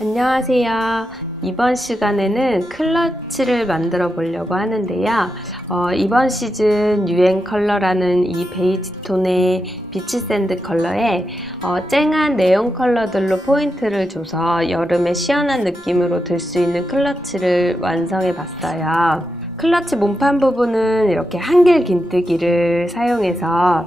안녕하세요. 이번 시간에는 클러치를 만들어 보려고 하는데요. 어, 이번 시즌 유행 컬러라는 이 베이지 톤의 beach sand 컬러에 어, 쨍한 네온 컬러들로 포인트를 줘서 여름에 시원한 느낌으로 들 수 있는 클러치를 완성해 봤어요. 클러치 몸판 부분은 이렇게 한길 긴뜨기를 사용해서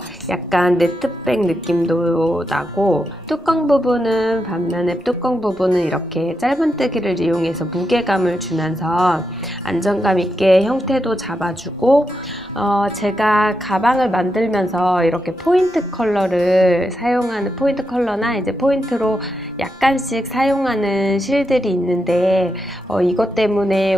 약간 네트백 느낌도 나고 뚜껑 부분은 반면에 뚜껑 부분은 이렇게 짧은뜨기를 이용해서 무게감을 주면서 안정감 있게 형태도 잡아주고 어 제가 가방을 만들면서 이렇게 포인트 컬러를 사용하는 포인트 컬러나 이제 포인트로 약간씩 사용하는 실들이 있는데 어 이것 때문에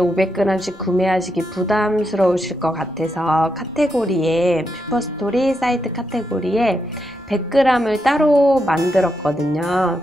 500g씩 구매하시기 부담스러우실 것 같아서 카테고리에 슈퍼스토리 사이트 카테고리에 100g을 따로 만들었거든요.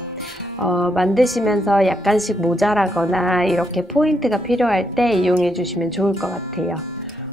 어, 만드시면서 약간씩 모자라거나 이렇게 포인트가 필요할 때 이용해 주시면 좋을 것 같아요.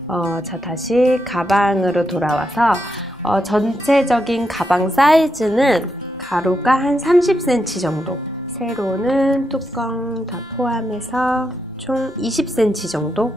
어, 자 다시 가방으로 돌아와서 어, 전체적인 가방 사이즈는 가로가 한 30cm 정도 세로는 뚜껑 다 포함해서 총 20cm 정도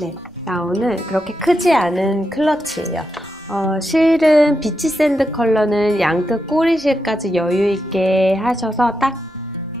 네, 나오는 그렇게 크지 않은 클러치예요. 어, 실은 beach sand 컬러는 양끝 꼬리실까지 여유 있게 하셔서 딱,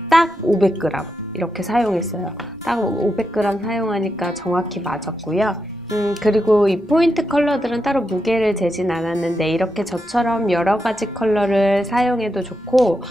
딱 500g 이렇게 사용했어요. 딱 500g 사용하니까 정확히 맞았고요. 음, 그리고 이 포인트 컬러들은 따로 무게를 재진 않았는데 이렇게 저처럼 여러 가지 컬러를 사용해도 좋고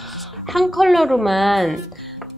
한 컬러로만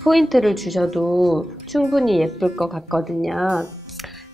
포인트를 주셔도 충분히 예쁠 것 같거든요.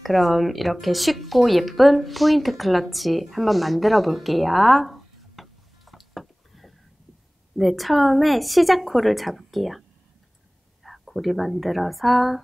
그럼 이렇게 쉽고 예쁜 포인트 클러치 한번 만들어 볼게요. 네, 처음에 시작 코를 잡을게요. 고리 만들어서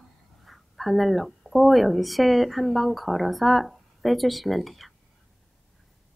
바늘 넣고 여기 실 한번 걸어서 빼주시면 돼요.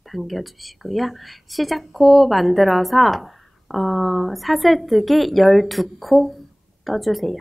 당겨주시고요. 시작 코 만들어서 어, 사슬뜨기 12코 떠주세요.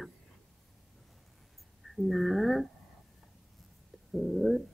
하나, 둘,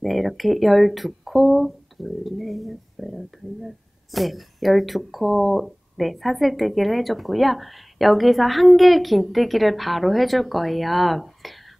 네, 이렇게 12코, 둘, 넷, 여섯, 여덟, 네, 12코, 네, 사슬뜨기를 해줬고요. 여기서 한길 긴뜨기를 바로 해줄 거예요.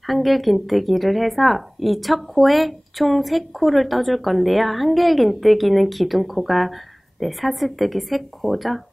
한길 긴뜨기를 해서 이 첫 코에 총 3코를 떠줄 건데요. 한길 긴뜨기는 기둥코가 네, 사슬뜨기 3코죠.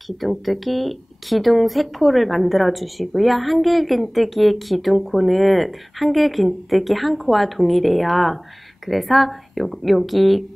기둥뜨기, 기둥 3코를 만들어 주시고요. 한길 긴뜨기의 기둥코는 한길 긴뜨기 한 코와 동일해요. 그래서 요, 여기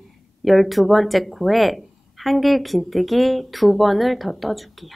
12번째 코에 한길 긴뜨기 두 번을 더 떠줄게요.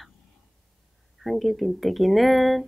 한길 긴뜨기는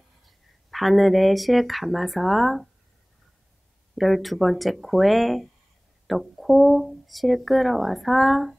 바늘에 실 감아서 12번째 코에 넣고 실 끌어와서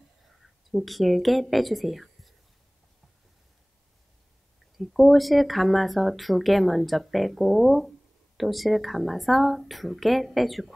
좀 길게 빼주세요. 그리고 실 감아서 두 개 먼저 빼고 또 실 감아서 두 개 빼주고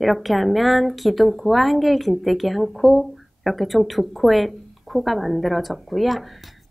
이렇게 하면 기둥코와 한길 긴뜨기 한 코, 이렇게 총 두 코의 코가 만들어졌고요.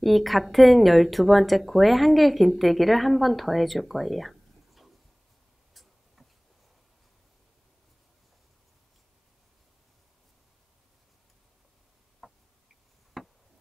이 같은 12번째 코에 한길 긴뜨기를 한 번 더 해줄 거예요.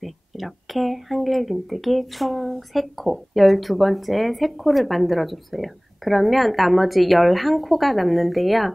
네, 이렇게 한길 긴뜨기 총 3코, 12번째 3코를 만들어줬어요. 그러면 나머지 11코가 남는데요.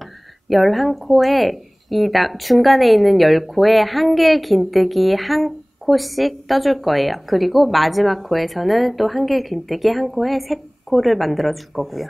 11코에 이 중간에 있는 10코에 한길 긴뜨기 한 코씩 떠줄 거예요. 그리고 마지막 코에서는 또 한길 긴뜨기 한 코에 세 코를 만들어 줄 거고요.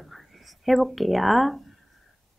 해볼게요.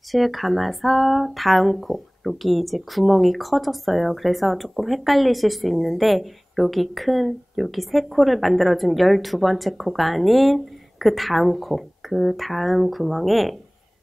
실 감아서 다음 코 여기 이제 구멍이 커졌어요. 그래서 조금 헷갈리실 수 있는데 여기 큰 여기 세 코를 만들어준 12번째 코가 아닌 그 다음 코, 그 다음 구멍에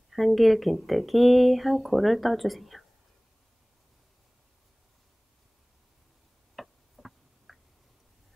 한길 긴뜨기 한 코를 떠주세요.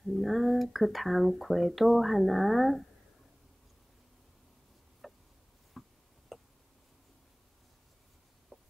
하나, 그 다음 코에도 하나,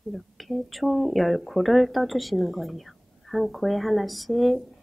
이렇게 총 10코를 떠주시는 거예요. 한 코에 하나씩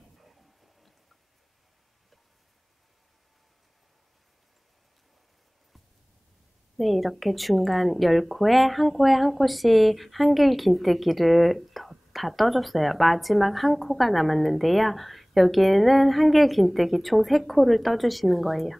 네, 이렇게 중간 10코에 한 코에 한 코씩 한길 긴뜨기를 더다 떠줬어요. 마지막 한 코가 남았는데요. 여기에는 한길 긴뜨기 총 3코를 떠주시는 거예요.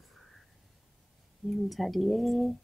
이 자리에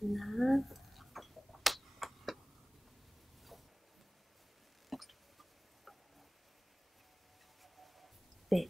하나 네.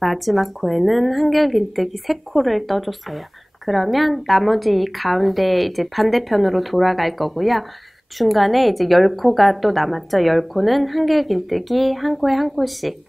마지막 코에는 한결긴뜨기 3코를 떠줬어요. 그러면 나머지 이 가운데 이제 반대편으로 돌아갈 거고요. 중간에 이제 10코가 또 남았죠. 10코는 한길긴뜨기 한 코에 한 코씩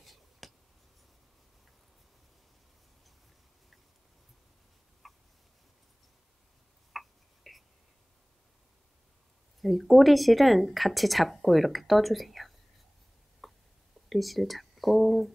여기 꼬리실은 같이 잡고 이렇게 떠주세요. 꼬리실 잡고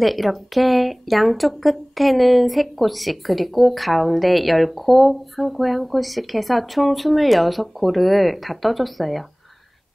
네, 이렇게 양쪽 끝에는 3코씩 그리고 가운데 10코, 한 코에 한 코씩 해서 총 26코를 다 떠줬어요.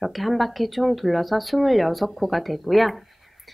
이렇게 한 바퀴 총 둘러서 26코가 되고요.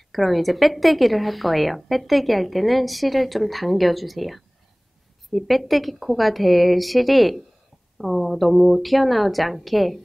그럼 이제 빼뜨기를 할 거예요. 빼뜨기 할 때는 실을 좀 당겨주세요. 이 빼뜨기 코가 될 실이 어, 너무 튀어나오지 않게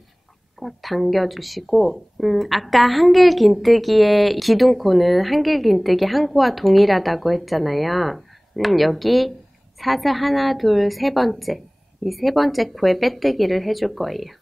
꽉 당겨주시고 음, 아까 한길 긴뜨기의 기둥코는 한길 긴뜨기 한 코와 동일하다고 했잖아요. 음, 여기 사슬 하나, 둘, 세 번째 이 세 번째 코에 빼뜨기를 해줄 거예요.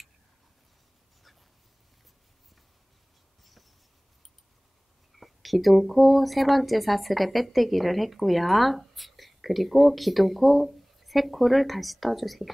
기둥코 세 번째 사슬에 빼뜨기를 했고요. 그리고 기둥코 세 코를 다시 떠주세요.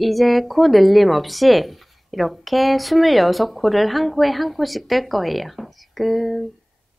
이제 코 늘림 없이 이렇게 26코를 한 코에 한 코씩 뜰 거예요. 지금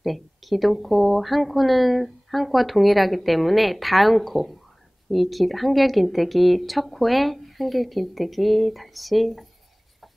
네, 기둥코 한 코는 한 코와 동일하기 때문에 다음 코, 이 한길 긴뜨기 첫 코에 한길 긴뜨기 다시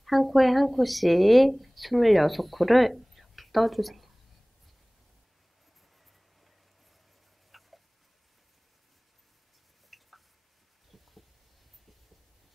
한 코에 한 코씩 26코를 이렇게 떠주세요.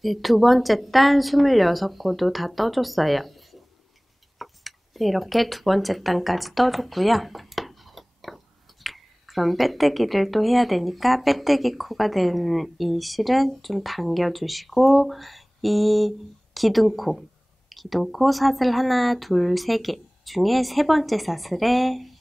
네, 두 번째 단 26코도 다 떠줬어요. 네, 이렇게 두 번째 단까지 떠줬고요. 그럼 빼뜨기를 또 해야 되니까 빼뜨기 코가 된 이 실은 좀 당겨주시고 이 기둥코 기둥코 사슬 하나, 둘, 세 개 중에 세 번째 사슬에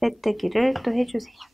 빼뜨기를 또 해주세요.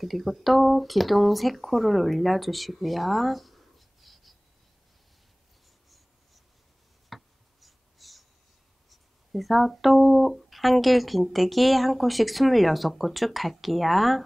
그리고 또 기둥 세 코를 올려주시고요. 그래서 또 한길 긴뜨기 한 코씩 26코 쭉 갈게요.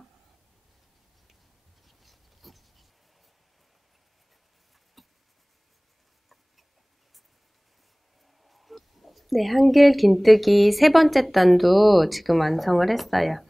네, 한길 긴뜨기 세 번째 단도 지금 완성을 했어요.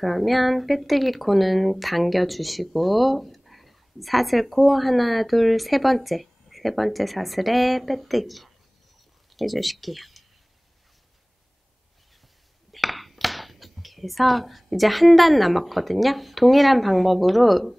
그러면 빼뜨기 코는 당겨주시고 사슬 코 하나, 둘, 세 번째 세 번째 사슬에 빼뜨기 해주실게요. 네, 이렇게 해서 이제 한 단 남았거든요. 동일한 방법으로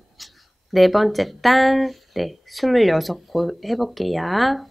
네 번째 단, 네, 26코 해볼게요.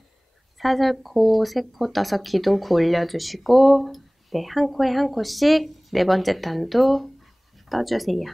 사슬코, 세 코 떠서 기둥코 올려주시고 네, 한 코에 한 코씩 네 번째 단도 떠주세요.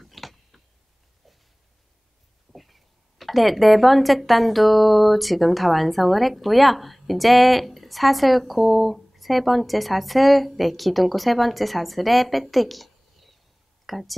네, 네 번째 단도 지금 다 완성을 했고요. 이제 사슬코 세 번째 사슬, 네, 기둥코 세 번째 사슬에 빼뜨기까지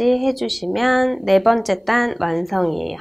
해주시면 네 번째 단 완성이에요.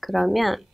그러면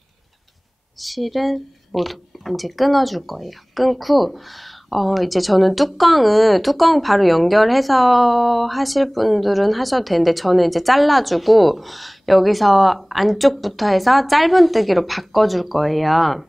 실은 모두 이제 끊어줄 거예요. 끊고 어, 이제 저는 뚜껑을 뚜껑 바로 연결해서 하실 분들은 하셔도 되는데 저는 이제 잘라주고 여기서 안쪽부터 해서 짧은 뜨기로 바꿔줄 거예요.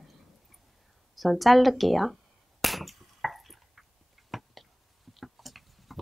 우선 자를게요.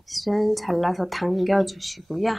실은 잘라서 당겨주시고요.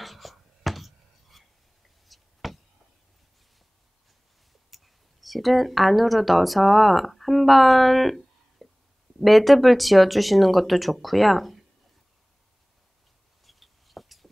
실은 안으로 넣어서 한번 매듭을 지어주시는 것도 좋고요.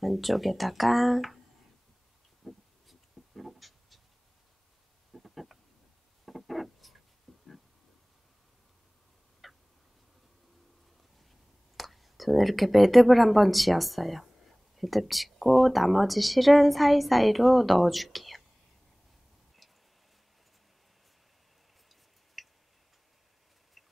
안쪽에다가 저는 이렇게 매듭을 한번 지었어요. 매듭 짓고 나머지 실은 사이사이로 넣어줄게요.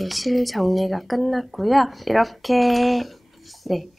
네, 실 정리가 끝났고요. 이렇게 네,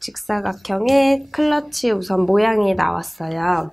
직사각형의 클러치 우선 모양이 나왔어요.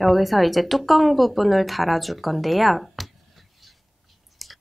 여기서 이제 뚜껑 부분을 달아줄 건데요.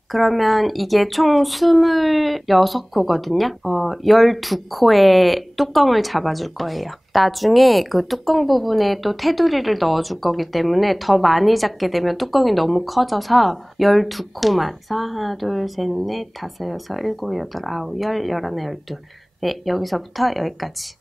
그러면 이게 총 26코거든요. 어, 12코의 뚜껑을 잡아줄 거예요. 나중에 그 뚜껑 부분에 또 테두리를 넣어줄 거기 때문에 더 많이 잡게 되면 뚜껑이 너무 커져서 12코만. 그래서 하나, 둘, 셋, 넷, 다섯, 여섯, 일곱, 여덟, 아홉, 열, 열하나, 열두. 네, 여기서부터 여기까지.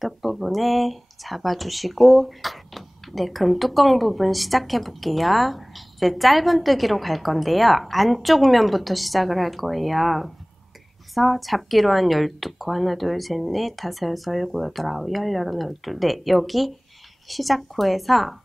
끝부분에 잡아주시고 네, 그럼 뚜껑 부분 시작해 볼게요. 이제 짧은뜨기로 갈 건데요. 안쪽 면부터 시작을 할 거예요. 그래서 잡기로 한 12코 하나 둘 셋 넷 다섯 여섯 일곱 여덟 아홉 열 열하나 열둘 네 여기 시작코에서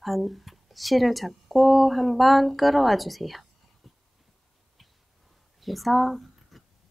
반 실을 잡고 한번 끌어와 주세요. 그래서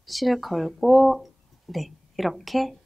실을 걸고 네 이렇게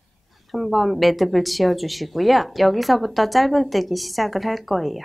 한번 매듭을 지어 주시고요. 여기서부터 짧은뜨기 시작을 할 거예요.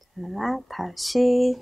자, 다시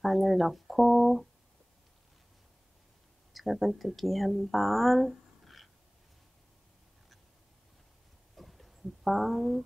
바늘 넣고 짧은뜨기 한 번, 두 번,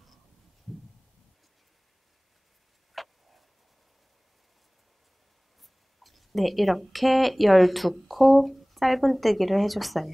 네, 이렇게 12코 짧은뜨기를 해줬어요.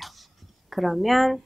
그러면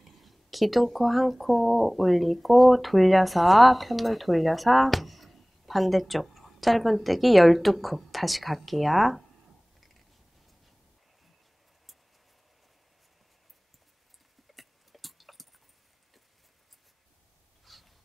기둥코 한 코 올리고 돌려서 편물 돌려서 반대쪽 짧은뜨기 12코 다시 갈게요.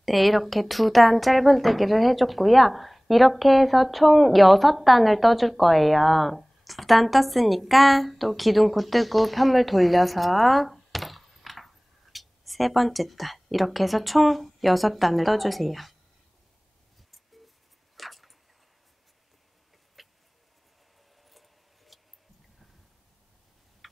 네, 이렇게 두 단 짧은뜨기를 해줬고요. 이렇게 해서 총 6단을 떠줄 거예요. 두단 떴으니까 또 기둥코 뜨고 편물 돌려서 세 번째 단 이렇게 해서 총 6단을 떠주세요.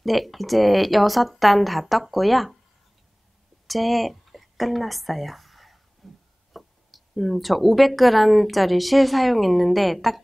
네, 이제 6단 다 떴고요. 이제 끝났어요. 음, 저 500g짜리 실 사용했는데 딱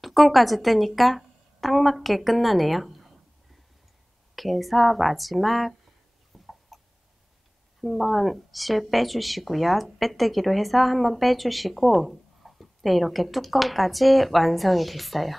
뚜껑까지 뜨니까 딱 맞게 끝나네요. 이렇게 해서 마지막 한번 실 빼주시고요. 빼뜨기로 해서 한번 빼주시고 네, 이렇게 뚜껑까지 완성이 됐어요.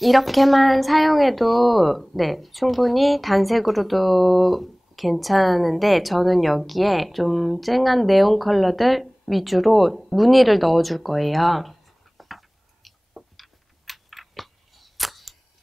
이렇게만 사용해도 네, 충분히 단색으로도 괜찮은데 저는 여기에 좀 쨍한 네온 컬러들 위주로 무늬를 넣어줄 거예요.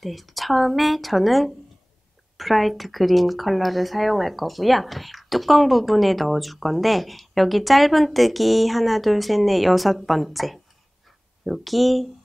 네, 처음에 저는 bright green 컬러를 사용할 거고요. 뚜껑 부분에 넣어줄 건데 여기 짧은뜨기 하나 둘 셋 넷 여섯 번째 여기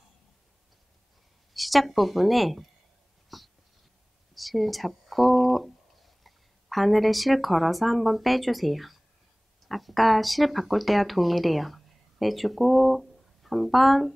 시작 부분에 실 잡고 바늘에 실 걸어서 한번 빼주세요. 아까 실 바꿀 때와 동일해요. 빼주고 한번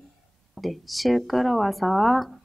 네, 실 끌어와서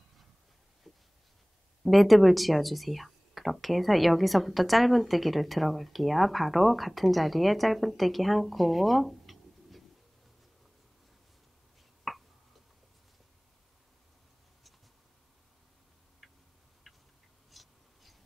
매듭을 지어주세요. 그렇게 해서 여기서부터 짧은뜨기를 들어갈게요. 바로 같은 자리에 짧은뜨기 한 코,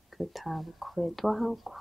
그 다음 코에도 한 코.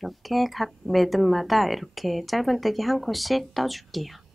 이렇게 각 매듭마다 이렇게 짧은뜨기 한 코씩 떠줄게요.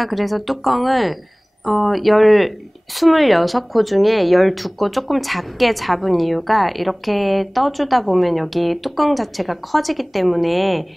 아까 그래서 뚜껑을 어, 열, 26코 중에 12코 조금 작게 잡은 이유가 이렇게 떠주다 보면 여기 뚜껑 자체가 커지기 때문에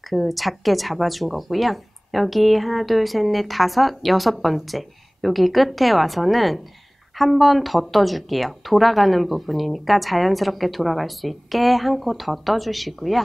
그 작게 잡아준 거고요. 여기 하나, 둘, 셋, 넷, 다섯, 여섯 번째. 여기 끝에 와서는 한 번 더 떠줄게요. 돌아가는 부분이니까 자연스럽게 돌아갈 수 있게 한 코 더 떠주시고요.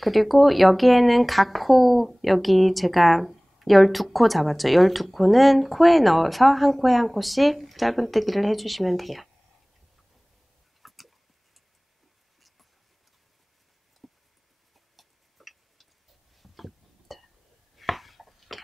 그리고 여기에는 각 코, 여기 제가 12코 잡았죠. 12코는 코에 넣어서 한 코에 한 코씩 짧은뜨기를 해주시면 돼요.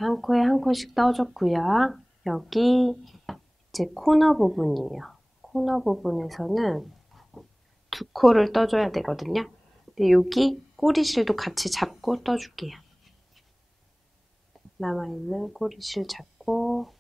한 코에 한 코씩 떠줬고요. 여기 이제 코너 부분이에요. 코너 부분에서는 두 코를 떠줘야 되거든요. 근데 여기 꼬리실도 같이 잡고 떠줄게요. 남아있는 꼬리실 잡고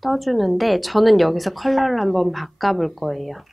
떠주는데 저는 여기서 컬러를 한번 바꿔볼 거예요.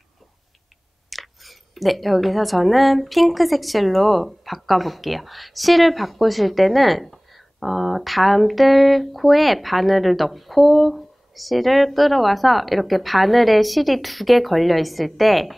네, 여기서 저는 핑크색 실로 바꿔볼게요. 실을 바꾸실 때는 어, 다음 뜰 코에 바늘을 넣고 실을 끌어와서 이렇게 바늘에 실이 두 개 걸려 있을 때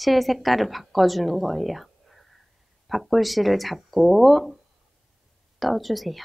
실 색깔을 바꿔주는 거예요. 바꿀 실을 잡고 떠주세요.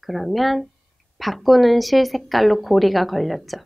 그러면 바꾸는 실 색깔로 고리가 걸렸죠.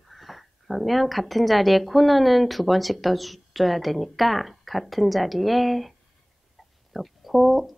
그러면 같은 자리에 코너는 두 번씩 떠줘야 되니까 같은 자리에 넣고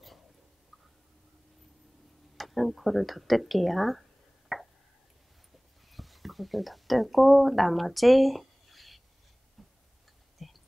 한 코를 더 뜰게요. 코를 더 뜨고 나머지 네,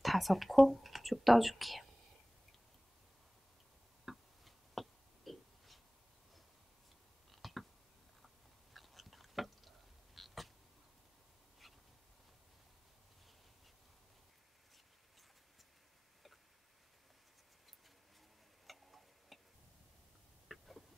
다섯 코 쭉 떠줄게요.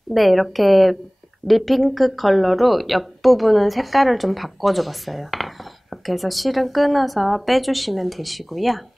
네, 이렇게 립핑크 컬러로 옆부분은 색깔을 좀 바꿔줘 봤어요. 이렇게 해서 실은 끊어서 빼주시면 되시고요.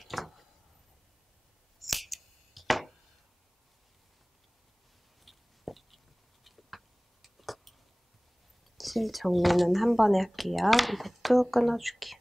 실 정리는 한 번에 할게요. 이것도 끊어줄게요.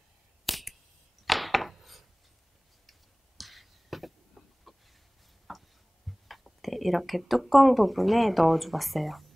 네, 이렇게 뚜껑 부분에 넣어줘 봤어요.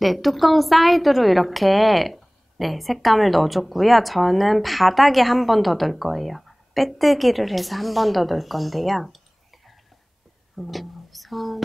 네, 뚜껑 사이드로 이렇게 네, 색감을 넣어줬고요. 저는 바닥에 한 번 더 넣을 거예요. 빼뜨기를 해서 한 번 더 넣을 건데요. 어, 선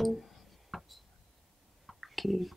이렇게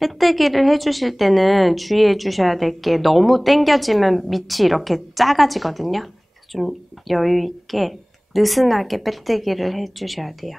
빼뜨기를 해주실 때는 주의해 주셔야 될 게 너무 당겨지면 밑이 이렇게 작아지거든요. 좀 여유 있게 느슨하게 빼뜨기를 해주셔야 돼요.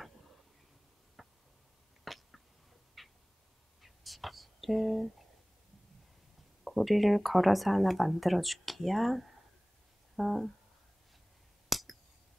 고리를 걸어서 하나 만들어 줄게요.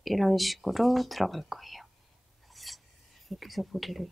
이런 식으로 들어갈 거예요. 여기서 고리를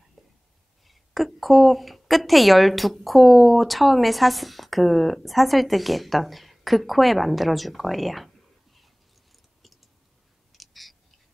끝코 끝에 12코 처음에 사슬, 그 사슬뜨기 했던 그 코에 만들어 줄 거예요.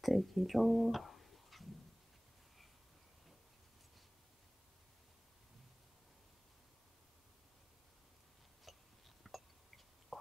뜨기로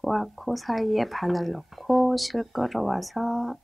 코와 코 사이에 바늘 넣고 실 끌어와서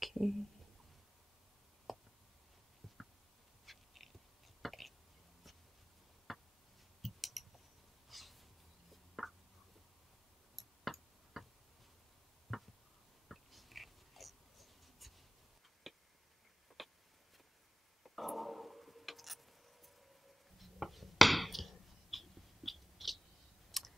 이렇게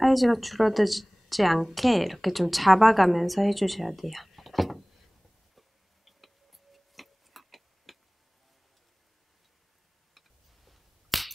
사이즈가 줄어들지 않게 이렇게 좀 잡아가면서 해주셔야 돼요.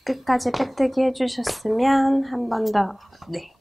끝까지 빼뜨기 해주셨으면 한 번 더, 네,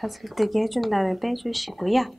사슬뜨기 해준 다음에 빼주시고요.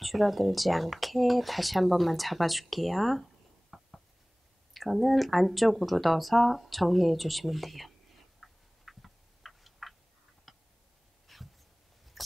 줄어들지 않게 다시 한 번만 잡아줄게요. 이거는 안쪽으로 넣어서 정리해 주시면 돼요.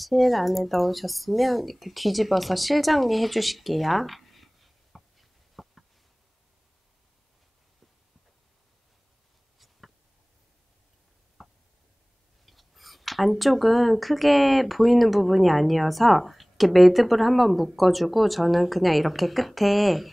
실 안에 넣으셨으면 이렇게 뒤집어서 실 정리해 주실게요. 안쪽은 크게 보이는 부분이 아니어서 이렇게 매듭을 한번 묶어주고 저는 그냥 이렇게 끝에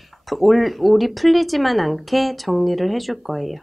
올, 올이 풀리지만 않게 정리를 해줄 거예요.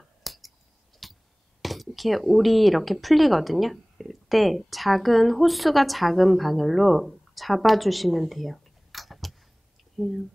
이렇게 올이 이렇게 풀리거든요. 이때 작은 호수가 작은 바늘로 잡아주시면 돼요.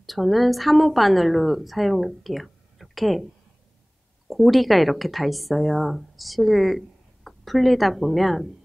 저는 3호 바늘로 사용할게요. 이렇게 고리가 이렇게 다 있어요. 실 풀리다 보면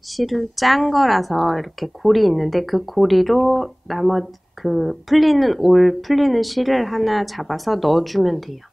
실은 짠 거라서 이렇게 고리 있는데 그 고리로 나머지 그 풀리는 올 풀리는 실을 하나 잡아서 넣어주면 돼요.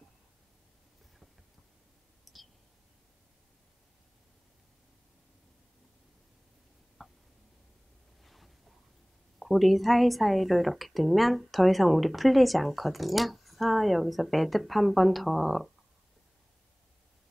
고리 사이사이로 이렇게 넣으면 더 이상 올이 풀리지 않거든요. 그래서 여기서 매듭 한 번 더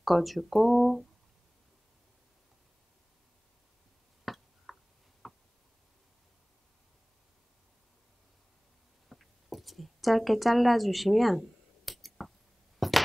묶어주고 짧게 잘라주시면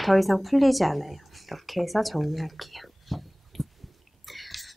더 이상 풀리지 않아요. 이렇게 해서 정리할게요.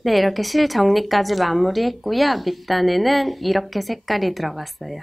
네, 이렇게 실 정리까지 마무리했고요. 밑단에는 이렇게 색깔이 들어갔어요.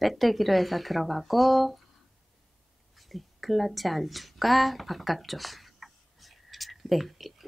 빼뜨기로 해서 들어가고 네, 클러치 안쪽과 바깥쪽 네,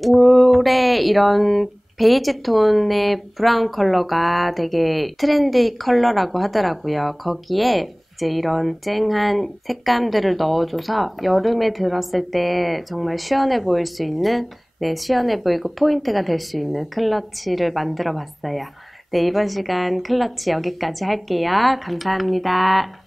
올해 이런 베이지 톤의 브라운 컬러가 되게 트렌디 컬러라고 하더라고요. 거기에 이제 이런 쨍한 색감들을 넣어줘서 여름에 들었을 때 정말 시원해 보일 수 있는 네, 시원해 보이고 포인트가 될 수 있는 클러치를 만들어 봤어요. 네, 이번 시간 클러치 여기까지 할게요. 감사합니다.